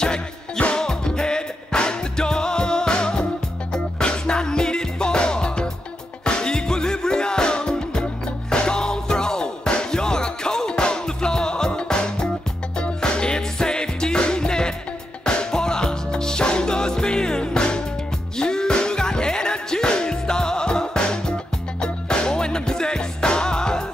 check.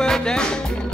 upper deck.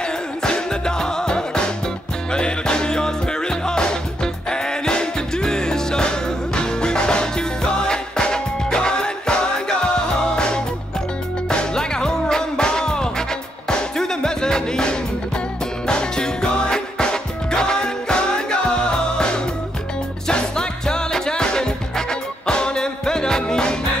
I need.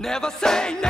Never say never.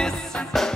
kiss.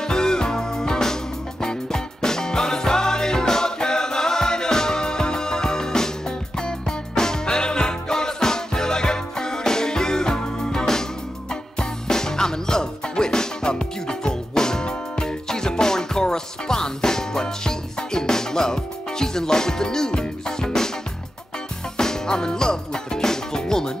I'm in love with a beautiful woman,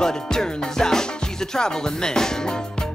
but it turns out she's a traveling man.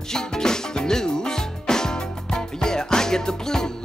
She gets the news. Yeah, I get the blues.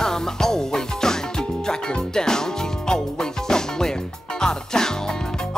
I'm always trying to track her down. She's always somewhere out of town.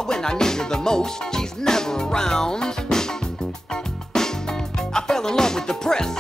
When I need her the most, she's never around. I fell in love with the press.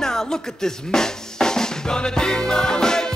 Now look at this mess. Gonna take my way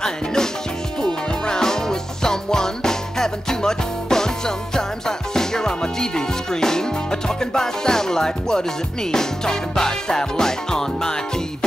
I know she's fooling around with someone, having too much fun. Sometimes I see her on my TV screen, talking by satellite. What does it mean? Talking by satellite on my TV,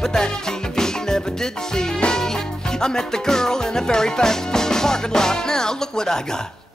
but that TV never did see me. I met the girl in a very fast food parking lot. Now look what I got.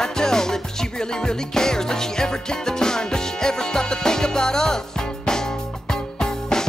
I tell if she really, really cares? Does she ever take the time? Does she ever stop to think about us?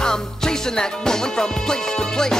I'm chasing that woman from place to place.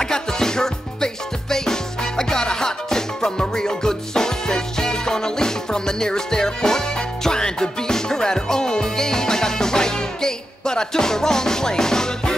I got to see her face to face. I got a hot tip from a real good source. Said she was gonna leave from the nearest airport. Trying to beat her at her own game. I got the right gate, but I took the wrong plane.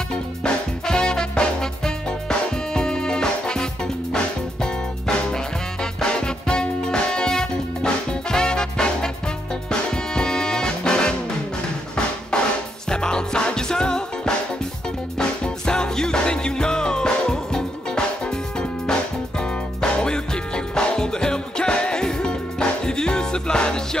show.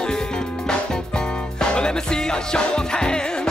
Yeah. Let me see a show of hands.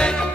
say.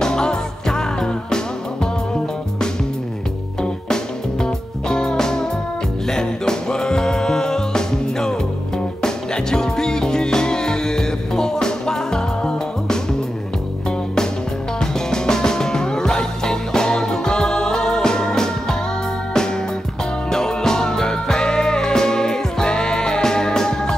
With a